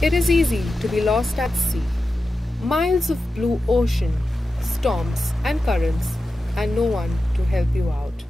It is easy to be lost at sea. Miles of blue ocean, storms, and currents, and no one to help you out.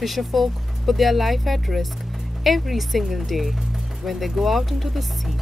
Fisherfolk put their life at risk every single day when they go out into the sea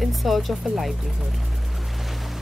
in search of a livelihood.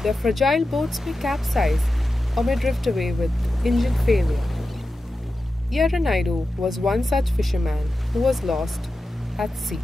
Their fragile boats may capsize or may drift away with engine failure. Yarranaidu was one such fisherman who was lost at sea.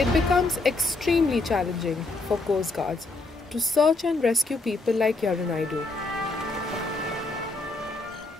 It becomes extremely challenging for Coast Guards to search and rescue people like Yarranaidu.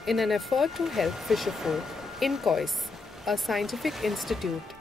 In an effort to help fisherfolk, INCOIS, a scientific institute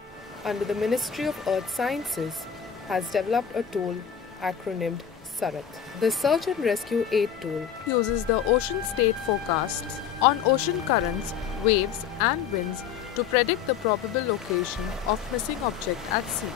under the Ministry of Earth Sciences, has developed a tool acronymed SARAT. The Search and Rescue Aid tool uses the ocean state forecasts on ocean currents, waves, and winds to predict the probable location of missing object at sea.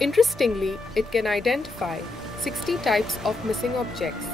Interestingly, it can identify 60 types of missing objects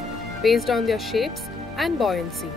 based on their shapes and buoyancy.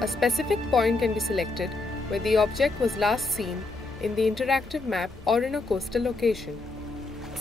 A specific point can be selected where the object was last seen in the interactive map or in a coastal location.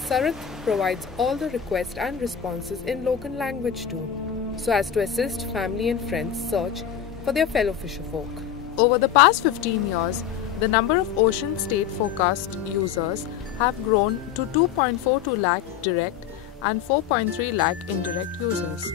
SARAT provides all the requests and responses in local language too, so as to assist family and friends search for their fellow fisherfolk. Over the past 15 years, the number of ocean state forecast users have grown to 2.42 lakh direct and 4.3 lakh indirect users.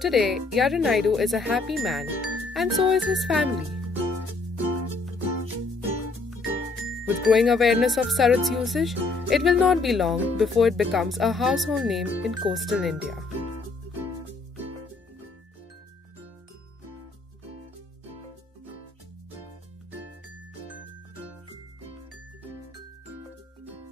Today, Yarranaidu is a happy man, and so is his family. With growing awareness of Sarat's usage, it will not be long before it becomes a household name in coastal India.